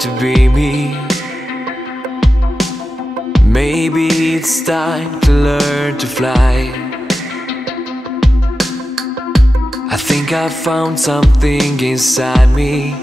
to be me. Maybe it's time to learn to fly. I think I found something inside me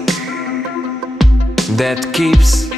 That keeps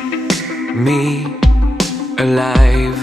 me alive.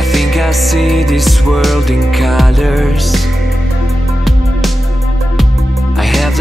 I think I see this world in colors.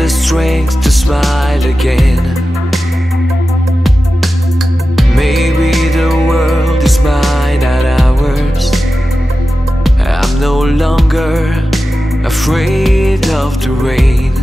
The strength to smile again. Maybe the world is mine, not ours. I'm no longer afraid of the rain.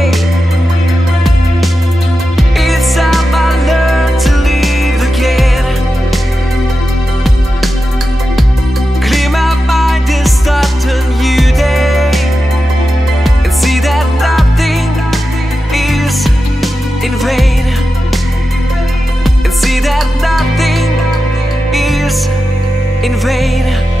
In vain.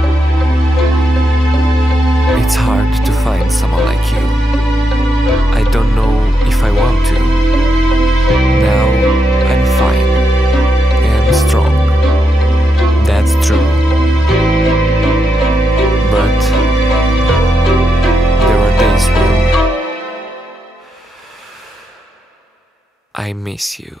I miss you.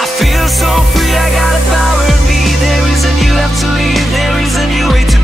I feel so free, I got a power in me. There is a new to live, there is a new way to